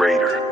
Greater.